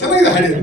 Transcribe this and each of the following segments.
ಚೆನ್ನಾಗಿದೆ ಹಾಡಿದ್ರು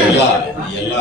ಎಲ್ಲ ಎಲ್ಲ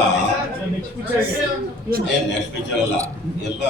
ಏನ್ ನೆಕ್ಸ್ಟ್ ಪಿಕ್ಚರ್ ಅಲ್ಲ. ಎಲ್ಲ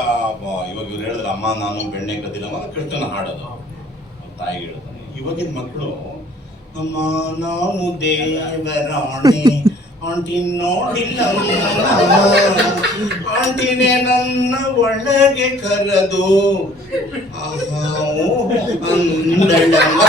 ಇವಾಗ ಇವ್ರು ಹೇಳಿದ್ರೆ, ಅಮ್ಮ, ನಾನು ಬೆಣ್ಣೆ ಕದಿಲ್ಲ ಕೃಷ್ಣನ ಹಾಡೋದು. ತಾಯಿ ಹೇಳ್ತಾನೆ, ಇವಾಗಿನ ಮಕ್ಕಳು ಅಮ್ಮ, ನಾವು ದೇವರಾಣಿ ಆಂಟಿ ನೋಡಿಲ್ಲ ಆಂಟಿನೇ ನನ್ನ ಒಳಗೆ ಕರೆದು, ಆಹಾ ಓ ಅಂದಳಮ್ಮ.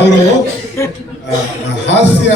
ಅವರು ಹಾಸ್ಯ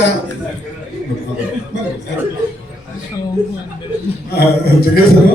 ಜಗೇಶರು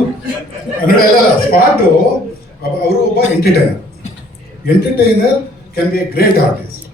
ನೋಡಿ ಅಲ್ಲ ಸ್ಪಾಟು ಅವರು ಒಬ್ಬ entertainer entertainer can be a great artist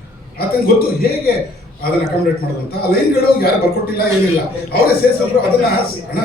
ಆತನ ಗೊತ್ತು, ಹೇಗೆ ಅದನ್ನು ಅಕಾಮಿಡೇಟ್ ಮಾಡೋದು ಅಂತ? ಆ ಲೈನ್ಗಳು ಯಾರು ಬರ್ಕೊಟ್ಟಿಲ್ಲ, ಏನಿಲ್ಲ. ಅವರೇ ಸೇರಿಸಿದ್ರು, ಅದನ್ನ ಅಣ್ಣ,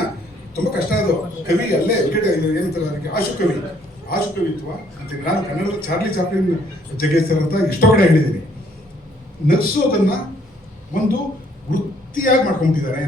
ತುಂಬ ಕಷ್ಟ ಅದು. ಕವಿ ಅಲ್ಲೇ ವಿಕೆಟ್ ಏನಂತಾರೆ ಅದಕ್ಕೆ? ಆಶು ಕವಿ. ಕವಿತ್ವ ಅಂತೀನಿ ನಾನು ಕನ್ನಡದ ಚಾರ್ಲಿ ಚಾಪ್ಲಿನ್ ಜಗೇಶ್ ಸರ್ ಅಂತ ಎಷ್ಟೋ ಕಡೆ ಹೇಳಿದ್ದೀನಿ. ನಗಿಸೋದನ್ನ ಒಂದು ವೃತ್ತಿಯಾಗಿ ಮಾಡ್ಕೊಂಡಿದ್ದಾರೆ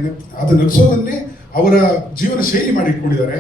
ಅದು ನಗಿಸೋದನ್ನೇ ಅವರ ಜೀವನ ಶೈಲಿ ಮಾಡಿ ಇಟ್ಕೊಂಡಿದ್ದಾರೆ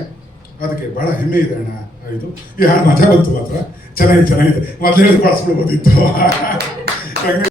ಅದಕ್ಕೆ ಬಹಳ ಹೆಮ್ಮೆ ಇದೆ ಅಣ್ಣ. ಇದು ಈ ಹಾಡು ಮಜಾ ಬಂತು ಮಾತ್ರ. ಚೆನ್ನಾಗಿದೆ ಚೆನ್ನಾಗಿದೆ. ಮೊದಲೇ ಬಳಸ್ಕೊಳ್ಬೋದಿತ್ತು